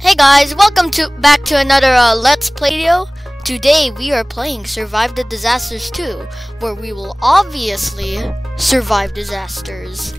Hey guys, welcome to back to another uh, Let's Play video. Today we are playing Survive the Disasters 2, where we will obviously survive disasters.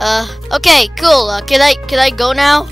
Uh, okay, cool. Uh, can I can I go now?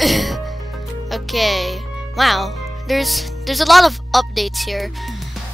okay. Wow. There's there's a lot of updates here.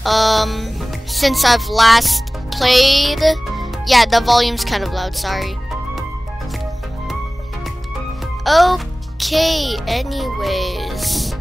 Um, since I've last played. Yeah, the volume's kind of loud. Sorry. Okay, anyways.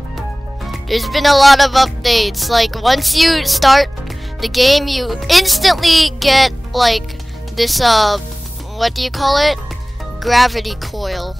There's been a lot of updates. Like, once you start the game, you instantly get, like, this, uh, what do you call it? Gravity coil.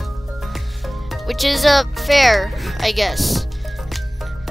Which is, uh, fair, I guess.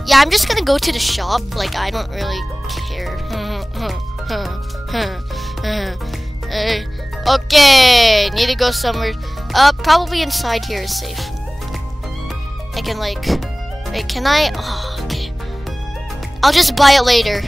Yeah, I'm just gonna go to the shop. Like, I don't really care. Hmm, hmm, hmm, okay, need to go somewhere. Uh, probably inside here is safe. I can like, wait, can I? Oh, okay. I'll just buy it later.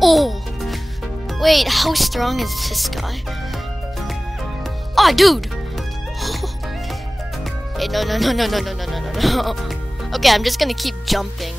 Oh, wait, how strong is this guy? Oh, dude. Hey, no, no, no, no, no, no, no, no, no. Okay, I'm just gonna keep jumping.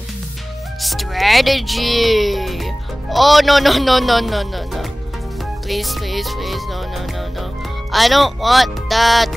Strategy. Oh no, no, no, no, no, no, no. Please, please, please, no, no, no, no. I don't want that.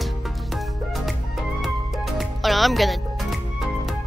Oh no, I'm gonna.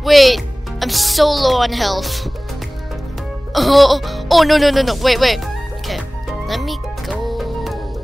Wait, I'm so low on health. Oh, oh no, no, no, no. Wait, wait. Okay, let me go.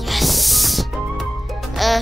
Yes. Uh,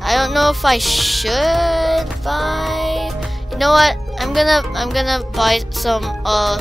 I don't know if I should buy. You know what? I'm gonna, I'm gonna buy some uh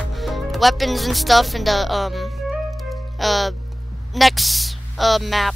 weapons and stuff in the um uh next uh, map,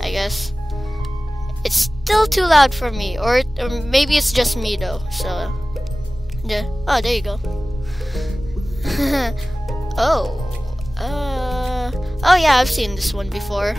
I guess. It's still too loud for me, or, or maybe it's just me though. So, yeah. Oh, there you go. oh, uh, oh yeah, I've seen this one before.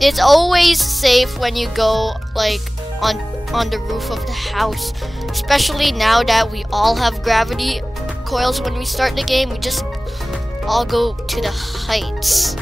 It's always safe when you go like on on the roof of the house, especially now that we all have gravity coils when we start the game. We just all go to the heights.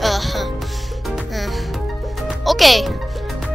Uh huh. Uh. Okay,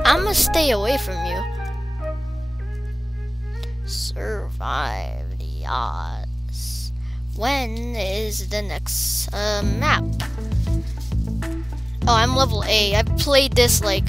I'm gonna stay away from you. Survive the odds. When is the next uh, map? Oh, I'm level A. I've played this like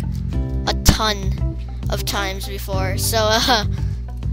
ton of times before, so uh,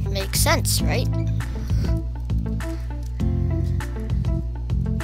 makes sense, right?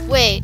Wait,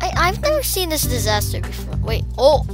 I I've never seen this disaster before. Wait, oh,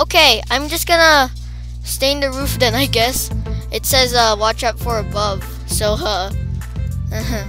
okay. I'm just gonna stain the roof then, I guess. It says, uh, watch out for above. So, uh, uh huh.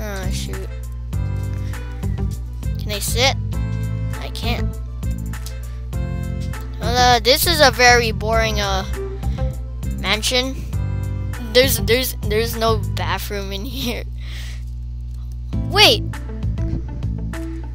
Oh, shoot. Can I sit? I can't. Uh, this is a very boring, uh, mansion. There's, there's, there's no bathroom in here. Wait,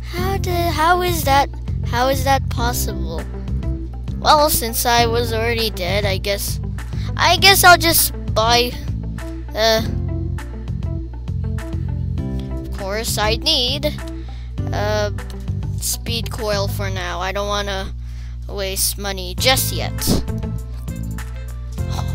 how did, how is that, how is that possible? Well, since I was already dead, I guess, I guess I'll just buy, uh, of course I need, uh, speed coil for now. I don't want to waste money just yet.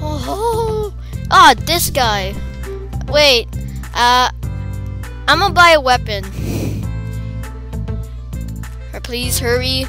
Oh, ah, this guy. Wait, uh, I'm gonna buy a weapon. Please hurry.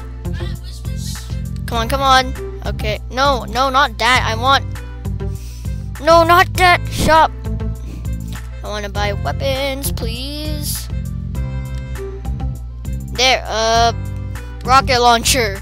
Come on, come on. Okay. No, no, not that. I want... No, not that. Shop. I want to buy weapons, please. There, uh... Rocket launcher.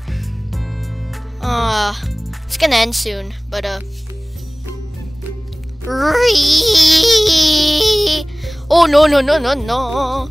Uh, it's gonna end soon, but, uh... Oh, no, no, no, no, no.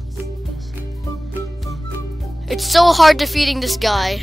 It's so hard defeating this guy.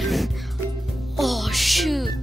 Oh, shoot.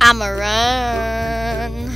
I'ma run.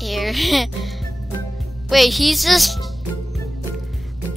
Here. Wait, he's just...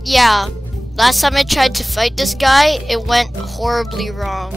Yeah. Last time I tried to fight this guy, it went horribly wrong.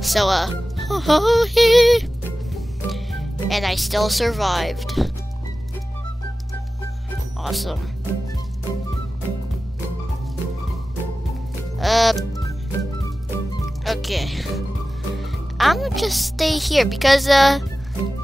So, uh... and I still survived. Awesome. Uh, okay. I'm gonna just stay here because uh,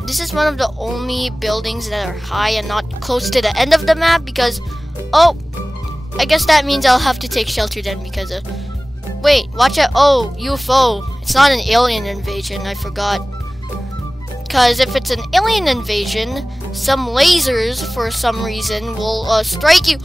this is one of the only buildings that are high and not close to the end of the map because, oh, I guess that means I'll have to take shelter then because uh, wait, watch out, oh, UFO. It's not an alien invasion, I forgot. Because if it's an alien invasion, some lasers, for some reason, will uh, strike you.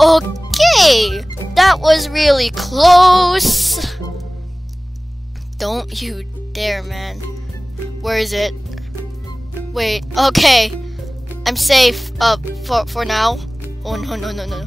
Okay, that was really close. Don't you dare, man. Where is it? Wait, okay. I'm safe, uh, for, for now. Oh, no, no, no, no.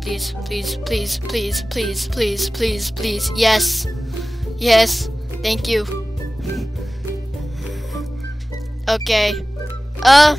Please, please, please, please, please, please, please, please. Yes. Yes. Thank you. Okay. Uh.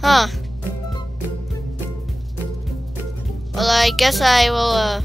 Huh. Well, I guess I will, uh,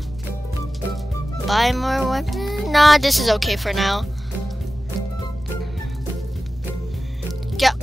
buy more weapons? Nah, this is okay for now.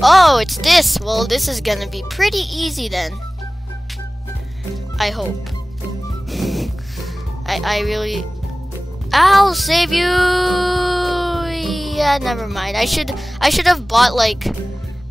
Oh, it's this. Well, this is gonna be pretty easy then. I hope. I, I really... I'll save you! Yeah, never mind. I should I should have bought like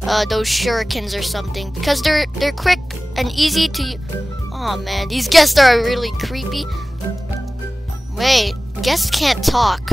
uh, those shurikens or something because they're they're quick and easy to. Oh man, these guests are really creepy. Wait, guests can't talk.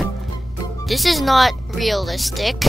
This is not realistic.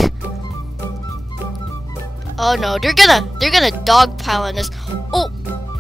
Oh no, they're gonna they're gonna dogpile on us. Oh,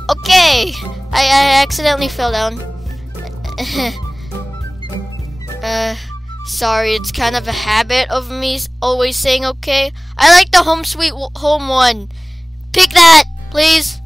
okay. I I accidentally fell down. uh. Sorry, it's kind of a habit of me always saying okay. I like the home sweet home one. Pick that, please.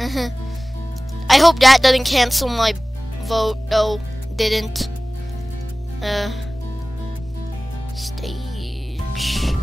I hope that doesn't cancel my vote. No, didn't. Uh, stage.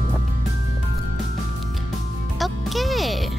Okay.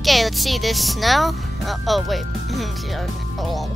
Okay, let's see this now. Uh, oh, wait. oh.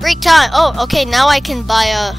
Break time. Oh, okay, now I can buy uh,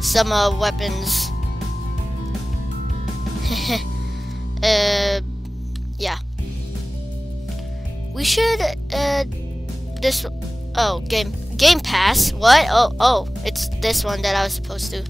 some uh, weapons. uh, yeah. We should, uh, this, oh, game, game pass. What? Oh, oh, it's this one that I was supposed to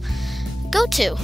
go to.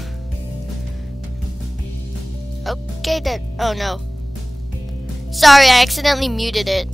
Okay, then, oh no. Sorry, I accidentally muted it.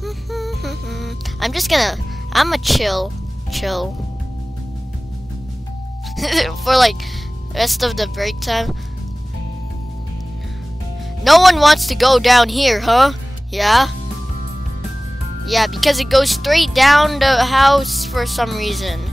I'm just gonna, I'm a chill, chill. For like, rest of the break time. No one wants to go down here, huh? Yeah? Yeah, because it goes straight down the house for some reason.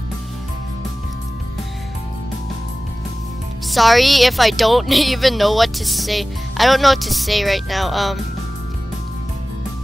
sorry if I don't even know what to say. I don't know what to say right now. Um.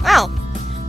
Wow.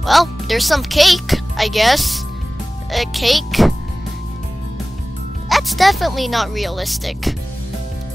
Well, there's some cake, I guess. A cake. That's definitely not realistic.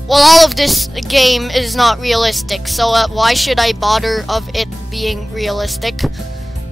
Well, all of this game is not realistic, so uh, why should I bother of it being realistic?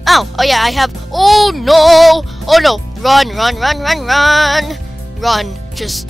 Oh, oh yeah, I have. Oh no! Oh no! Run, run, run, run, run! Run. Just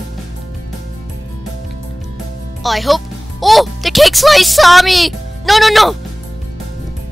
Oh, I hope. Oh, the cake slice saw me. No, no, no.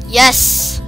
Yes.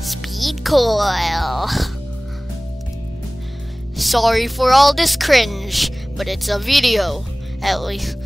Speed coil. Sorry for all this cringe, but it's a video. At least,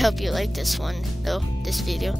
hope you like this one, though, this video.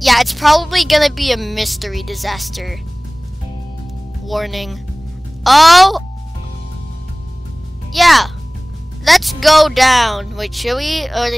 Yeah, it's probably gonna be a mystery disaster. Warning. Oh! Yeah, Let's go down. Wait, should we? Or,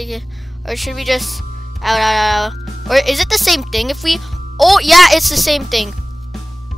or should we just... Out, out, out. Or is it the same thing if we... Oh, yeah, it's the same thing.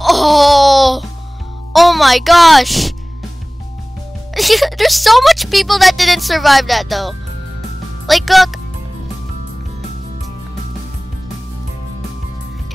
Oh. Oh my gosh. There's so much people that didn't survive that though. Like, look.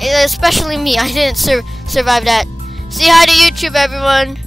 Especially me. I didn't sur survive that. Say hi to YouTube, everyone.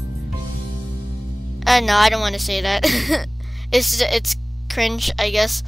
Uh, no, I don't want to say that. it's it's cringe, I guess.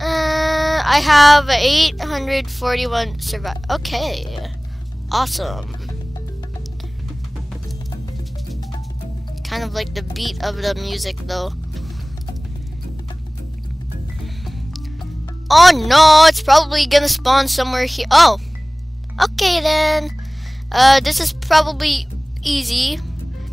Uh, I have 841 survive. Okay, awesome. Kind of like the beat of the music, though. Oh no, it's probably gonna spawn somewhere here. Oh, okay then. Uh, this is probably easy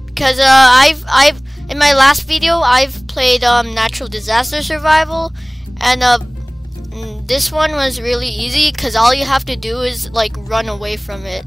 because uh, I've I've in my last video I've played um, natural disaster survival, and uh, mm, this one was really easy because all you have to do is like run away from it.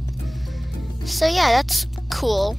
So yeah, that's cool.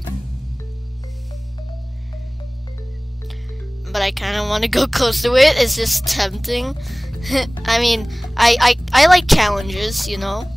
But I kind of want to go close to it. It's just tempting. I mean, I, I, I like challenges, you know.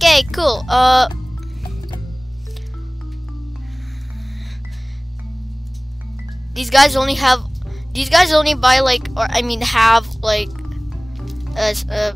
Okay, cool. Uh, these guys only have, these guys only buy like, or I mean, have like, as uh,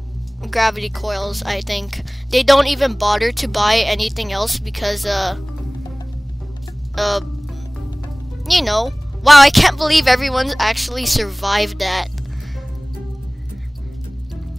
gravity coils. I think they don't even bother to buy anything else because uh uh you know. Wow I can't believe everyone's actually survived that.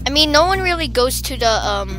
I mean no one really goes to the um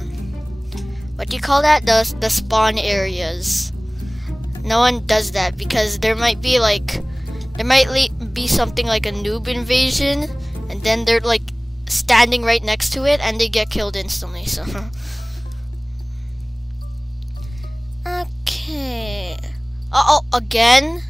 what do you call that? The the spawn areas. No one does that because there might be like there might be something like a noob invasion and then they're like standing right next to it and they get killed instantly so Okay. Uh oh, again?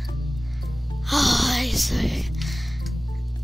Oh,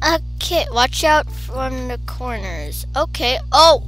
Okay, watch out from the corners. Okay, oh!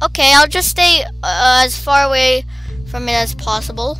Okay, I'll just stay uh, as far away from it as possible.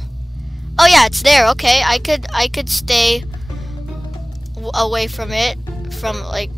Oh yeah, it's there. Okay, I could I could stay away from it from like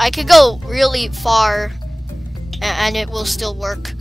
I could go really far and it will still work.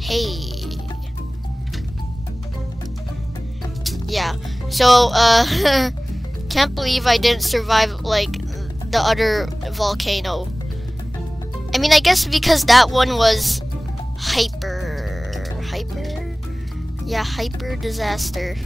Hey. Yeah. So, uh, can't believe I didn't survive, like, the other volcano. I mean, I guess because that one was hyper... Hyper? Yeah, hyper disaster.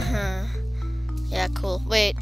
Uh-huh. yeah, cool. Wait.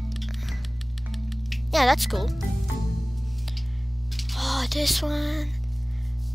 Yeah, that's cool. Oh, this one.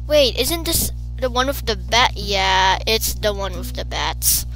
Wait, isn't this the one with the bat? Yeah, it's the one with the bats.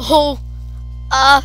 Oh, uh,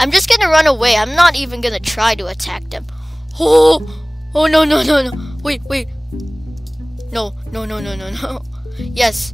I'm just gonna run away. I'm not even gonna try to attack them. Oh, oh no, no, no, no. Wait, wait. No, no, no, no, no, no. Yes.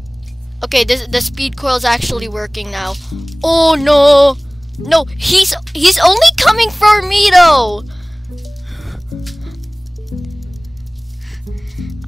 Okay, this the speed coil is actually working now. Oh no. No, he's he's only coming for me though.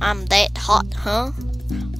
I'm that hot, huh?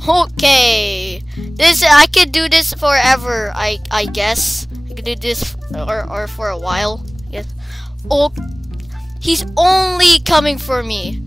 Okay. This I could do this forever. I I guess I could do this or or for a while. Yes. Oh, he's only coming for me.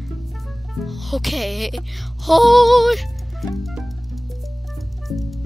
Okay. Oh.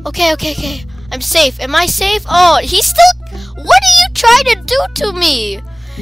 Okay, okay, okay. I'm safe. Am I safe? Oh, he's still. What are you trying to do to me?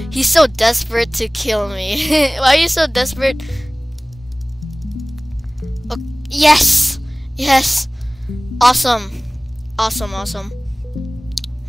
He's so desperate to kill me. Why are you so desperate? Okay. Yes. Yes. Awesome. Awesome, awesome.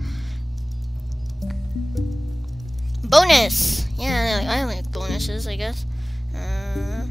Bonus! Yeah, I like bonuses, I guess. Uh,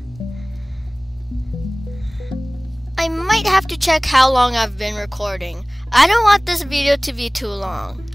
I might have to check how long I've been recording. I don't want this video to be too long.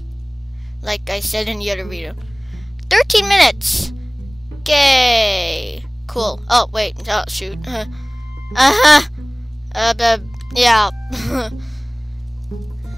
Like I said in the other video. 13 minutes! Okay. Cool. Oh, wait. Oh, shoot. uh-huh. Uh, the, yeah.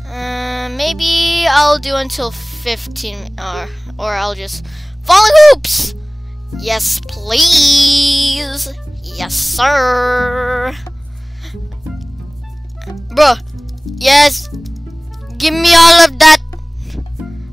uh, maybe I'll do until 15, or, or I'll just... Falling hoops! Yes, please! Yes, sir! Bruh, yes! Give me all of that!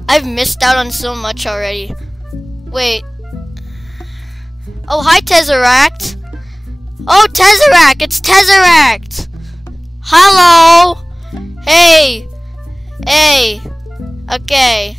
I've missed out on so much already. Wait. Oh, hi, Tesseract! Oh, Tesseract! It's Tesseract! Hello! Hey! Hey! Okay.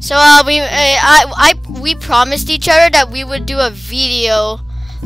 So, uh, we, uh, I, I, we promised each other that we would do a video,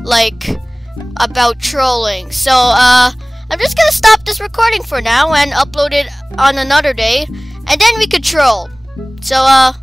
like, about trolling. So, uh, I'm just gonna stop this recording for now and upload it on another day, and then we could troll. So, uh,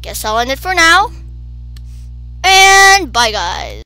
guess I'll end it for now. And bye, guys.